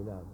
Söyle abi.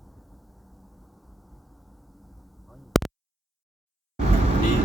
Bir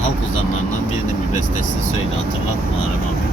halk ozanlarından birinin bir bestesi söyle hatırlatma Arem abi.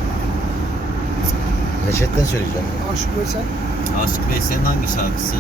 Neşet'ten söyleyeceğim. Aşık Veysel. Aşık Veysel'in hangi şarkısı?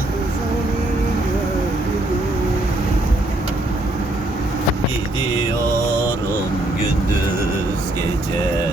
Gidiyorum gündüz gece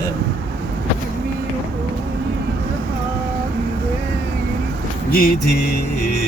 Gidiyorum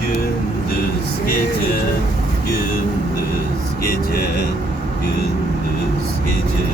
gündüz gece Gündüz gece Gündüz gece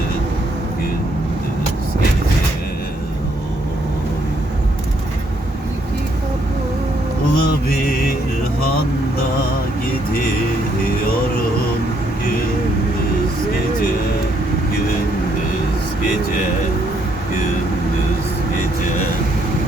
Gündüz gece. Ulu bir handa gidiyorum Gündüz gece Gündüz gece Gündüz gece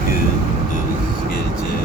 Gündüz gece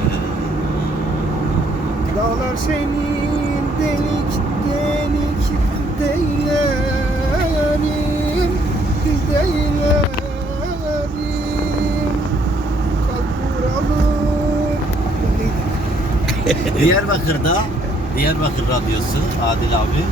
Dağlar senin delik delik Kalp vuralım Neydi? Diyarbakır'da Diyarbakır Radyosu Adil abi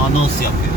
anons yapıyor.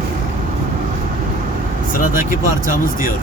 Sıradaki parçamız diyor.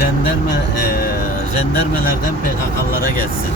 Jandarma eee jandarmalardan PKK'lara gelsin.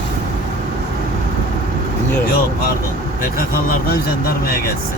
Dinliyorum. Yok pardon. PKK'lardan jandarmaya gelsin.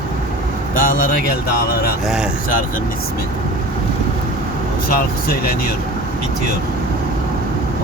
Dağlara gel dağlara. He. Şarkının ismi. O şarkı söyleniyor. Bitiyor.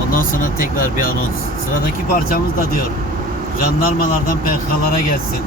Ondan sonra tekrar bir anons. Sıradaki parçamız da diyor. Jandarmalardan PKK'lara gelsin.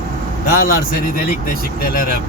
Dağlar seni delik deşik delerem.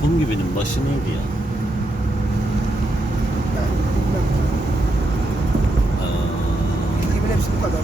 Kum gibinin başı neydi ya? Yani bilmem. Ee, Bildiğimin hepsi bu kadar.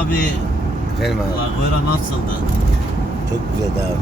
Abi Efendim abi. Lagora nasıldı? Çok güzel abi.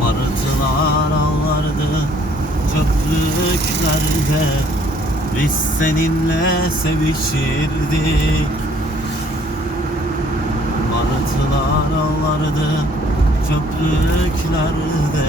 Martılar ağlardı çöplüklerde Biz seninle sevişirdik Martılar ağlardı çöplüklerde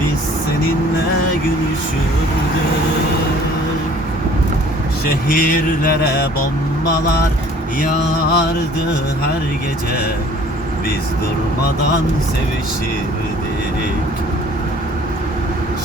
Biz seninle gülüşürdük Şehirlere bombalar yağardı her gece. Biz durmadan sevişirdik.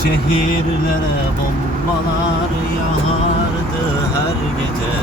Şehirlere bombalar yağardı her gece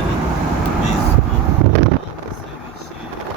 Biz durmadan sevişirdik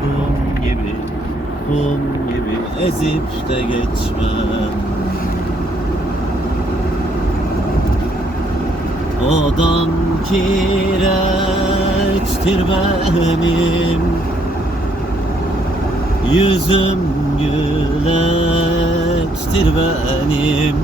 Kum gibi, kum gibi ezip de geçme Odan kireçtir benim Yüzüm güleçtir benim.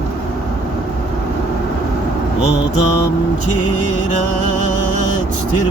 Odam kireçtir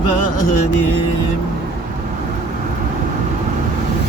benim.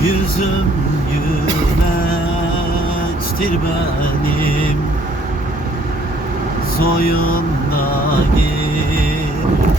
Yüzüm güleçtir benim. Soyunda gir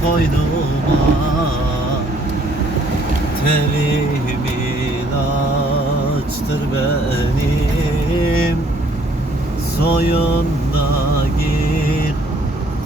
koynuma Terim ilaçtır benim. Soyunda gir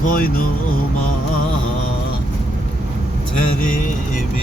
koynuma. Terim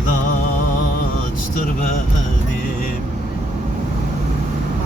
ilaçtır benim.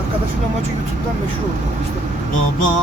Arkadaşın amacı YouTube'dan meşhur oldu. İşte Baba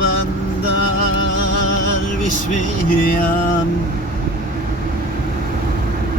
ben derviş miyim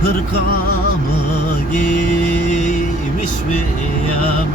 Hırkamı giymiş miyim?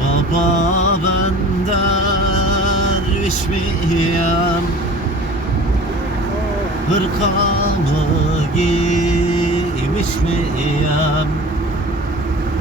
Baba ben derviş miyim? Hırkamı giymiş miyim?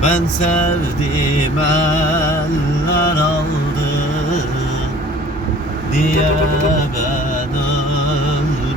Ben sevdiğim eller aldı Diye ben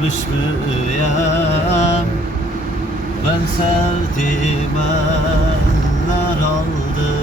müyem? Ben sevdiğim eller aldı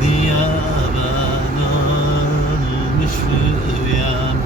Diye ben ölmüş müyem?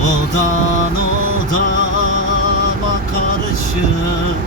Odan odama karışıp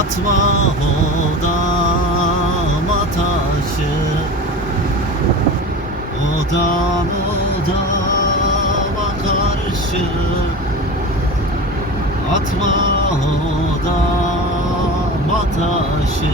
Atma odama taşı Odan odama karışıp Atma odama taşı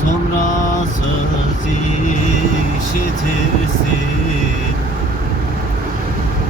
Sonra söz işitirsin.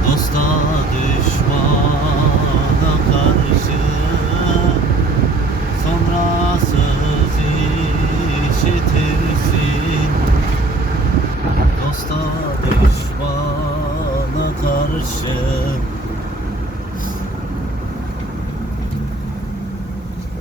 Dosta düşmana karşı. Sonra söz işitirsin. Dosta düşmana karşı.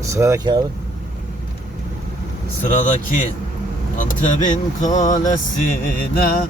Sıradaki abi. Sıradaki Antep'in kalesine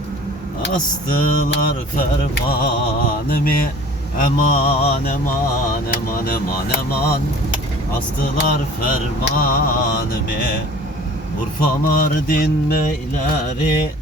astılar fermanımı Eman eman eman eman eman. Astılar fermanımı Urfa Mardin beyleri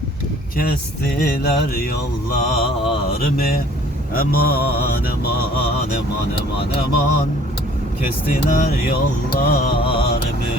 Kestiler yollarımı. Eman eman eman eman eman Kestiler yollarımı.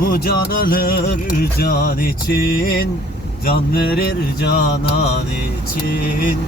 Bu can ölür can için Can verir canan için.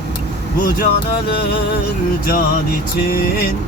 Bu can ölür can için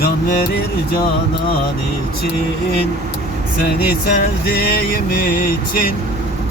Can verir canan için Seni sevdiğim için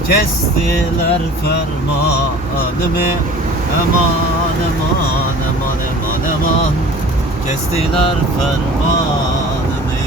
Kestiler fermanımı. Eman eman eman eman eman Kestiler fermanımı.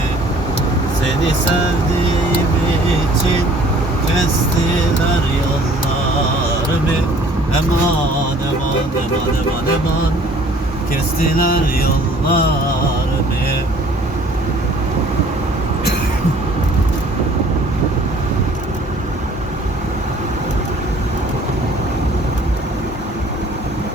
Seni sevdiğim için kestiler yollarımı. Eman eman eman eman eman Kestiler yollarımı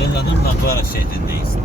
Dostlar Venezuela'nın Naguara şehrindeyiz.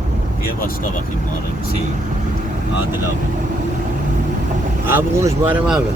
Diye başla bakayım Muharrem şey Adil abi. Abi konuş Muharrem abi.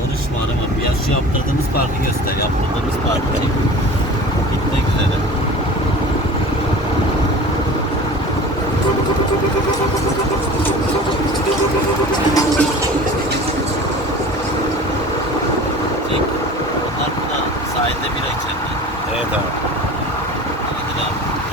Konuşma arama. Ya şu yaptırdığımız parkı göster. Yaptırdığımız parkı çek. Gitmek üzere. Çek. Onlar burada sahilde bira içerler. Evet abi.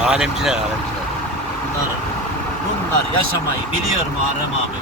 Alemciler alemciler. Bunlar, bunlar yaşamayı biliyor Muharrem abi.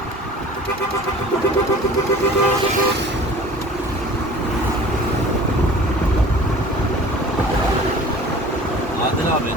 Adil abi,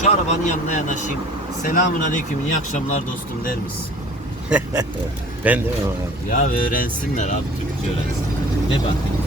şu arabanın yanına yanaşayım. Selamun aleyküm, iyi akşamlar dostum der misin? Ben de mi abi? Ya öğrensinler abi, Türkçe öğrensin. Ne bakayım?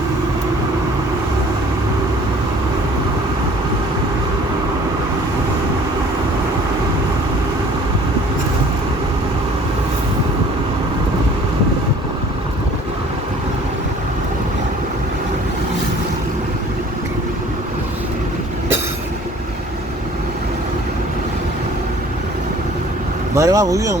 Muharrem abi uyuyor mu?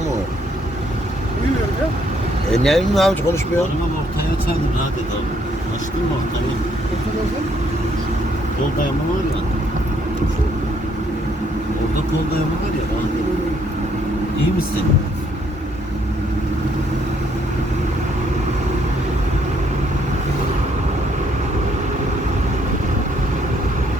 Uyumuyorum ya. E ne bileyim abi konuşmuyor. Arama ortaya açardım rahat et abi. Açtın mı? Ortadan Kol dayama var ya. Orada kol dayama var ya. Rahat et. İyi misin?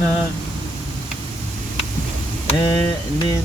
Yemişler Elin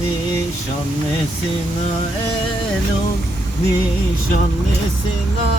nişanlısına Elin nişanlısına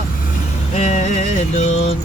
Elin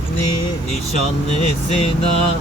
nişanlısına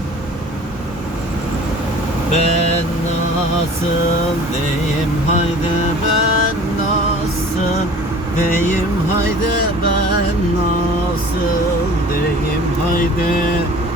Ben nasıl diyeyim haydi ben nasıl diyeyim haydi ben nasıl diyeyim haydi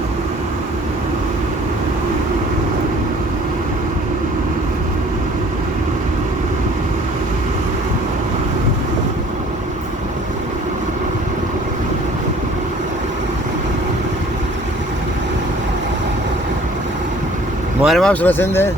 Muharrem abi sıra sende.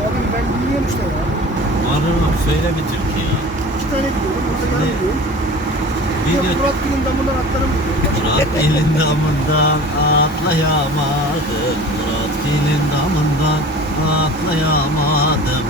Abim ben bilmiyorum işte ya. Muharrem abi söyle bir Türkiye ya. İki tane biliyorum. Orada ben biliyorum. Bir de Video Murat Gül'ün damından atlarım Murat elin damından atlayamadım Murat elin damından atlayamadım.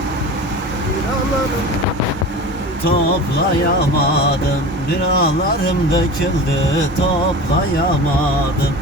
Toplayamadım Biralarım döküldü Toplayamadım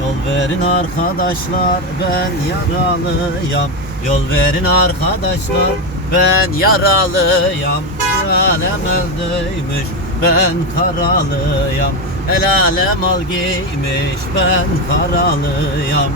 Yol verin arkadaşlar ben yaralıyam Yol verin arkadaşlar ben yaralıyam El alem öldüymüş ben karalıyam El alem al giymiş ben karalıyam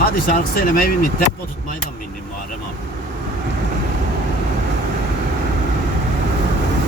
Hadi şarkı söylemeyi bilmeyin Tempo tutmayı da bilmeyin Muharrem abi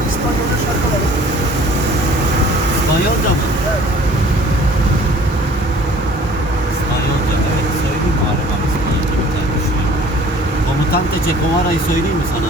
İspanyolca şarkıları. İspanyolca mı? Evet. İspanyolca evet söyleyeyim mi Muharrem abi İspanyolca bir tane düşünüyorum. Che Guevara'yı söyleyeyim mi sana?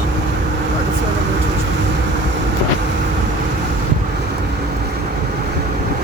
Hadi söylemeye çalıştım.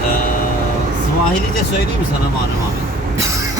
Ee, Swahilice söyleyeyim mi sana Muharrem abi?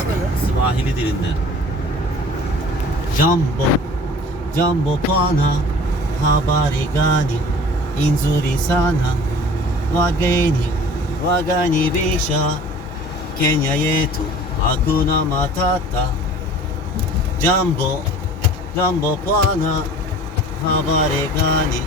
Böyle. Swahili dilinden. Jumbo, Jumbo pana, habari gani, inzuri sana, wageni, wagani bisha, Kenya yetu, hakuna matata. Jumbo, Jumbo pana, habari gani,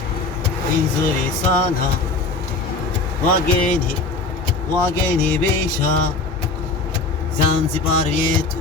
inzuri sana, wageni, wageni bisha, Zanzibar yetu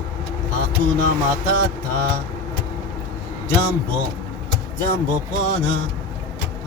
hakuna matata. Jambo, jambo pwana,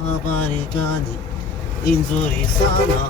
habari gani? Nzuri sana.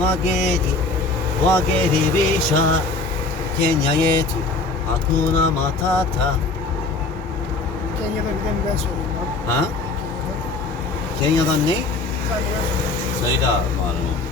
Wageni, wageni bisha, Kenya yetu hakuna matata. Kenya'da bir de ben söyleyeyim abi. Ha? Kenya'dan. Kenya'dan ne? Söyleyeyim. Söyle malum.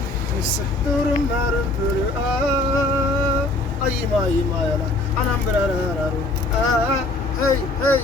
Sıktırımlar pürü aa Ayım ayım ayala Anam bir arararu aa Hey hey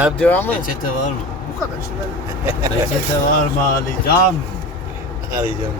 abi devam mı? Reçete var mı? Bu kadar işte ben Reçete var mı Ali Can? Arayacağım.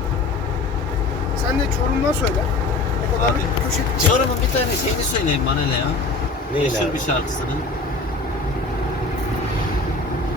Sen de Çorum'dan söyle O kadar Abi, köşe Çorum'un bir tane şeyini söyleyin bana hele ya. Neyle Meşhur abi? bir şarkısını.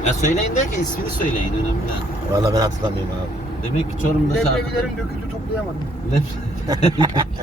Ya söyleyin derken ismini söyleyin önemli. yani. Valla ben hatırlamıyorum abi. Demek ki Çorum'da şarkı. Leblebilerim döküldü toplayamadım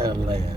Allah ya.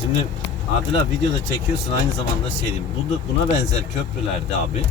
Şimdi Adil abi videoda çekiyorsun aynı zamanda şey diyeyim. Bu- Buna benzer köprülerde abi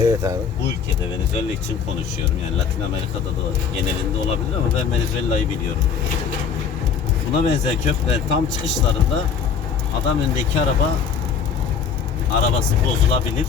Evet abi. bu ülkede Venezuela için konuşuyorum. Yani Latin Amerika'da da genelinde olabilir ama ben Venezuela'yı biliyorum. Buna benzer köprüler tam çıkışlarında adam öndeki araba arabası bozulabilir.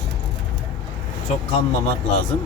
Çok kanmamak lazım.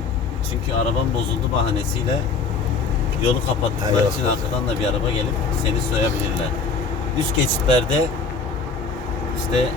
Çünkü araban bozuldu bahanesiyle yolu kapattıkları Evet. için arkadan da bir araba gelip seni soyabilirler. Üst geçitlerde işte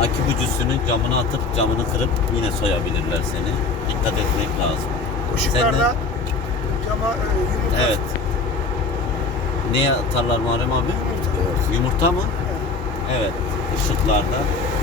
akü bucusunu camına atıp camını kırıp yine soyabilirler seni. Dikkat etmek lazım. Işıklarda cama e, yumurta Evet. Neye atarlar Muharrem abi? Yumurta. Yumurta mı? Evet. Işıklarda.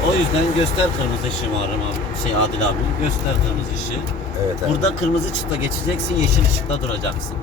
O yüzden göster kırmızı ışığı Muharrem abi. Şey Adil abi göster kırmızı ışığı. Evet abi. Burada kırmızı ışıkta geçeceksin, yeşil ışıkta duracaksın.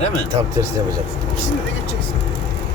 Değil mi? Tam tersini yapacaksın. İkisinde de geçeceksin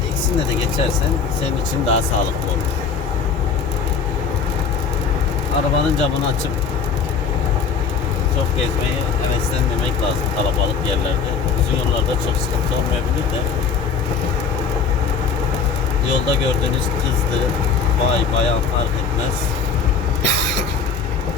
İkisinde de geçersen senin için daha sağlıklı olur. Arabanın camını açıp çok gezmeyi heveslenmemek lazım kalabalık yerlerde. Uzun yollarda çok sıkıntı olmayabilir de yolda gördüğünüz kızdı, bay bayan fark etmez.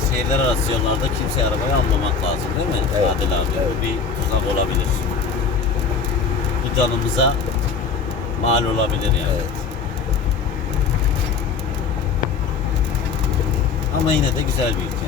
Şehirler arası yollarda kimse arabayı almamak lazım değil mi? Evet, Adil abi. evet. Bu bir tuzak olabilir. Bu canımıza mal olabilir yani. Evet. Ama yine de güzel bir ülke.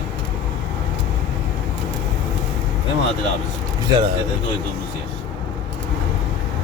Mi Adil abicim? Güzel abi. Ülkede doyduğumuz yer.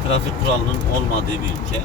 Trafik kuralının olmadığı bir ülke.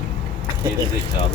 Geri zekalı.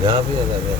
Ne yapıyorlar be?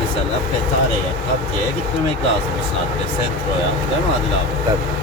Mesela Petare'ye, Katya'ya gitmemek lazım bu saatte. Sentro'ya. Değil mi Adil abi? Tabii.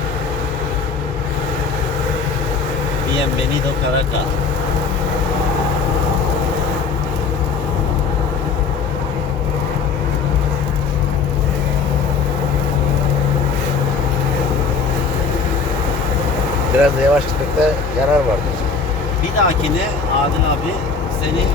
Bienvenido Caracas. Biraz da yavaş gitmekte yarar vardır. Bir dahakine Adil abi seni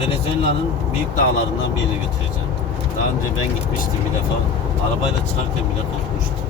Venezuela'nın büyük dağlarından birine götüreceğim. Daha önce ben gitmiştim bir defa. Arabayla çıkarken bile korkmuştum.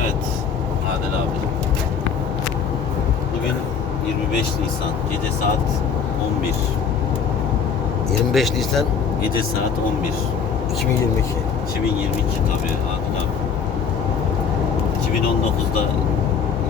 Evet Adil abi. Bugün 25 Nisan. Gece saat 11. 25 Nisan Gece saat 11. 2022. 2022 tabii Adil abi. 2019'da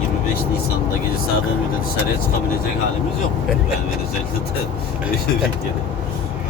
25 Nisan'da gece saat 11'de dışarıya çıkabilecek halimiz yok. Yani Venezuela'da öyle bir ülkede.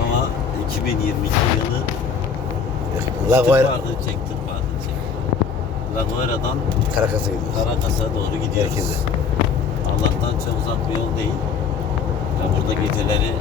Ama 2022 yılı La Türk Guaira, vardı çek, Türk vardı çek. La Guaira'dan Caracas'a gidiyoruz. Caracas'a doğru gidiyoruz. Merkeze. Allah'tan çok uzak bir yol değil. Ya burada geceleri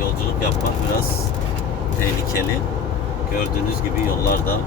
yolculuk yapmak biraz tehlikeli. Gördüğünüz gibi yollarda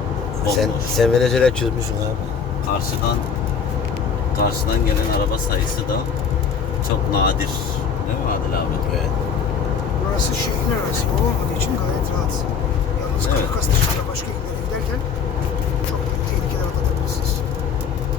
Sen, bomboş. sen Venezuela çözmüşsün abi. Karşıdan karşıdan gelen araba sayısı da çok nadir. Değil mi Adil abi? Evet. Burası şehirler arası yol olmadığı için gayet rahat. Yalnız Evet. Karakas dışında başka illere giderken çok büyük tehlikeler atlatabilirsiniz.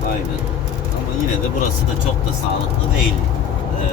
Aynen. Ama yine de burası da çok da sağlıklı değil. Ee,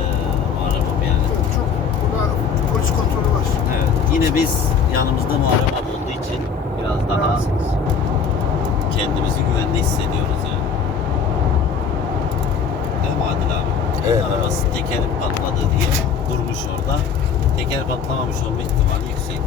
polis kontrolü var. Evet. Yine biz yanımızda Muharrem abi olduğu için biraz daha kendimizi güvende hissediyoruz yani. Değil mi Adil abi? Evet. Arabası tekeri patladı diye durmuş orada. Teker patlamamış olma ihtimali yüksek.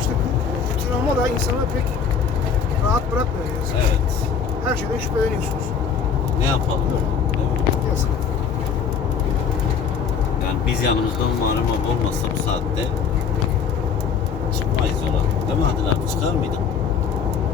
İşte bu, bu travma da insanı pek rahat bırakmıyor yazık. Evet. Her şeyden şüpheleniyorsunuz. Ne yapalım? Yazık. Yani biz yanımızda Muharrem abi olmasa bu saatte çıkmayız yola. Değil mi Adil abi? Çıkar mıydın?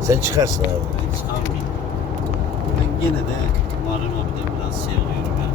Sen çıkarsın abi. Ben çıkarmayayım. Ben gene de Muharrem abiden biraz şey oluyorum yani.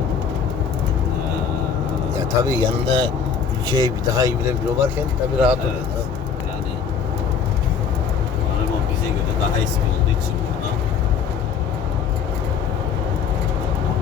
Ee, Ya tabii yanında ülkeyi bir daha iyi bilen biri varken tabii rahat Evet. oluyor. Yani Muharrem abi bize göre daha eski olduğu için burada.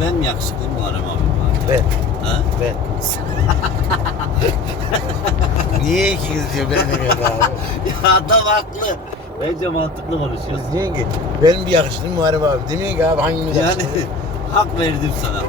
Ben mi yakışıklıyım Muharrem abi? Ben, Ha? ben. Niye ikiniz diyor ben demiyorum abi. ya adam haklı. Bence mantıklı konuşuyorsun. Diyorsun ki benim bir yakışıklım Muharrem abi. Demiyor ki abi hangimiz Yani yakışıklı? hak verdim sana.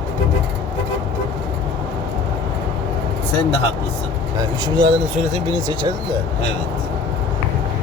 Sen de haklısın. Ha, üçümüzün adını söylesen birini seçerdin de. Evet.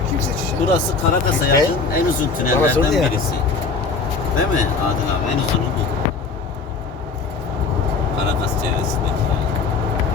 Kim seçecek? Burası Karakas'a Ben- yakın en uzun Bana tünellerden ya. birisi. Değil mi Adil abi? En uzunu bu. Karakas çevresindeki yani.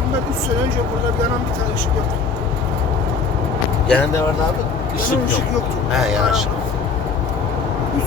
Bundan 3 sene önce burada bir yanan bir tane ışık yoktu. Yanında vardı abi. Işık Yanan yok. ışık yoktu. He, yanan ışık.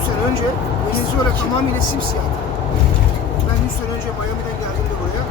3 sene önce Venezuela tamamıyla simsiyahtı. Ben 3 sene önce Miami'den geldiğimde buraya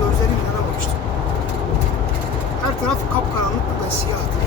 gözlerim inanamamıştım. her taraf kapkaranlıktı ve siyahtı.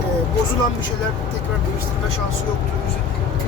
Ee, bozulan bir şeyler tekrar değiştirme şansı yoktu.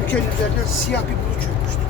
Ülkenin üzerine siyah bir bulut çökmüştü.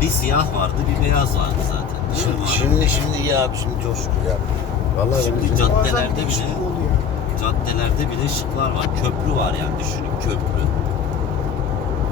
Bir siyah vardı, bir beyaz vardı zaten. Şimdi, şimdi, şimdi ya şimdi coşku ya. Vallahi Şimdi Caddelerde bile- yani. Caddelerde bile ışıklar var. Köprü var yani düşünün köprü.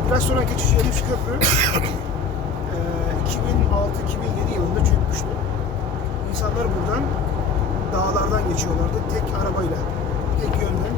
Biraz sonra geçeceğimiz köprü eee, 2006-2007 yılında çökmüştü. İnsanlar buradan dağlardan geçiyorlardı. Tek arabayla, tek yönden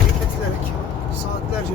bekletilerek saatlerce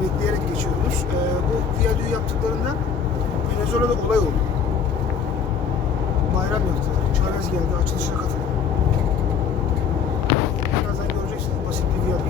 bekleyerek geçiyoruz. Eee, bu viyadüğü yaptıklarında Venezuela'da olay oldu. Bayram yaptılar. Chavez geldi, açılışına katıldı. Birazdan göreceksiniz basit bir viyadük.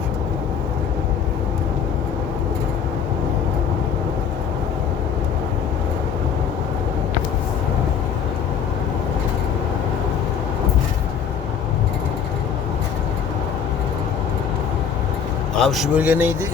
Abi şu bölge neydi?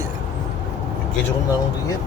Gece konuların olduğu yer.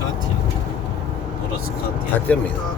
Katya. Orası Katya. Katya mıydı?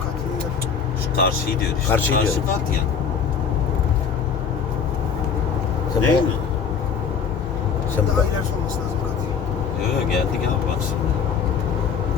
Karşıyı diyor işte. Karşıyı Karşı diyor. Katya. Sen Değil mi? Sen daha bak. ilerisi olması lazım katliye. Yok yok geldik abi bak şimdi.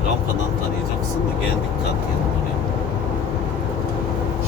Rampadan tanıyacaksın da geldik Katya'nın oraya.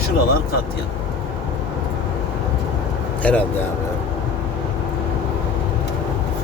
Şuralar Katya. Herhalde abi.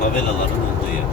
Favelaların olduğu yer.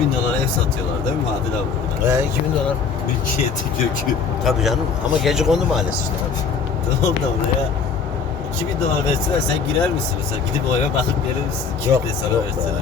Bin dolara ev satıyorlar değil mi Adil abi burada? Ee, 2000 dolar. Mülkiyeti kökü. Tabii canım. Ama gece kondu mahallesi işte abi. Tamam da buraya 2000 dolar verseler sen girer misin mesela? Gidip o eve bakıp verir misin? 2000 Yok, de sana yok be verseler. abi.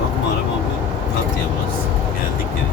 Bak Muharrem abi Katya burası. Geldik ya.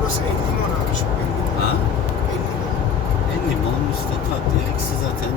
Burası El Limon abi. Şimdi El Limon. Ha? El Limon. En limonun üstte Katya. İkisi zaten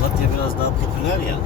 Katya biraz daha popüler ya.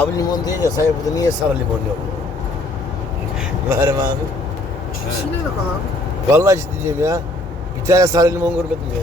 Abi limon değil de sayı burada niye sarı limon yok? Muharrem abi. Çiftçiyle ne kadar abi? Vallahi ciddi diyorum ya. Bir tane sarı limon görmedim ya.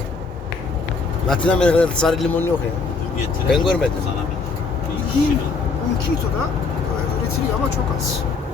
Latin Amerika'da sarı limon yok ya. Getirelim. Ben görmedim. Sana bir. bir e, üretiliyor ama çok az. Nerede?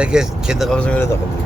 Herkes kendi kafasına göre takılıyor.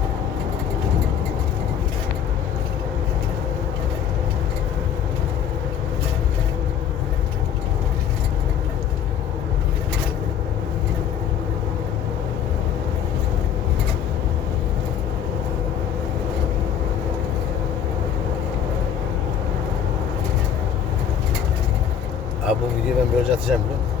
Videoyu ben böylece atacağım biliyor musun?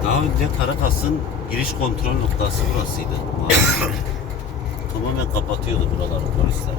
At abi. Önce Karakas'ın giriş kontrol noktası burasıydı. Tamamen kapatıyordu buraları polisler.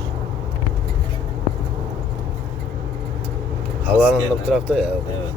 Havaalanı Askerler. bu tarafta ya. Evet.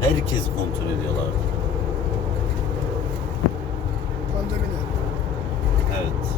Herkes kontrol ediyorlardı. Pandemide. Evet.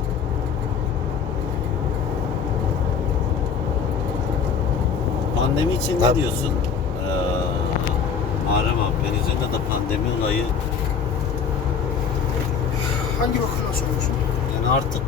Pandemi için ne Abi- diyorsun? Ee, Muharrem abi, Venezuela'da pandemi olayı Hangi bakımdan soruyorsun? yani artık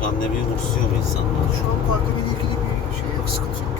pandemi umursuyor mu insanlar? Şu an pandemiyle ilgili bir şey yok, sıkıntı yok.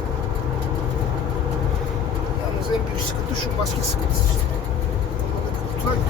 Yalnız en büyük sıkıntı şu maske sıkıntısı işte. Ondan da kurtulan yok.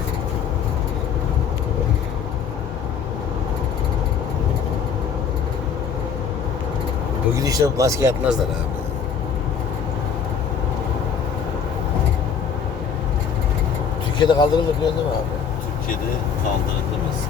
Bugün işte maske yapmazlar abi. Türkiye'de kaldırılır biliyorsun değil mi abi? Türkiye'de kaldırıldı maske.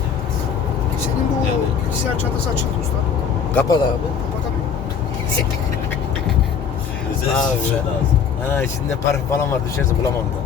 evet. Senin bu Yani- bilgisayar çantası açıldı usta. Kapat abi. Kapatamıyorum. Özel Abi şifre lazım. Ha içinde parfüm falan var düşerse bulamam da.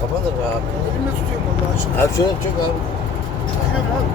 Kapanır be abi. Elimle tutuyorum vallahi açıldı. Abi şöyle çok abi. Tutuyorum abi.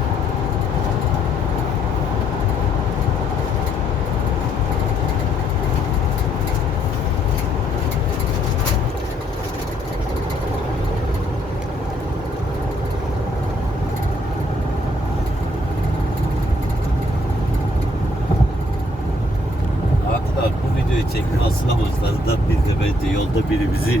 Hatta abi bu videoyu çekme asıl amaçlarından biri de bence yolda biri bizi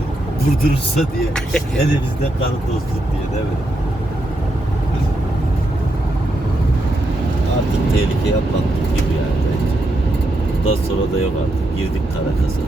durdurursa diye elimizde kanıt olsun diye değil mi? Artık tehlikeyi atlattık gibi yani bence. Bundan sonra da yok artık. Girdik kara kasa.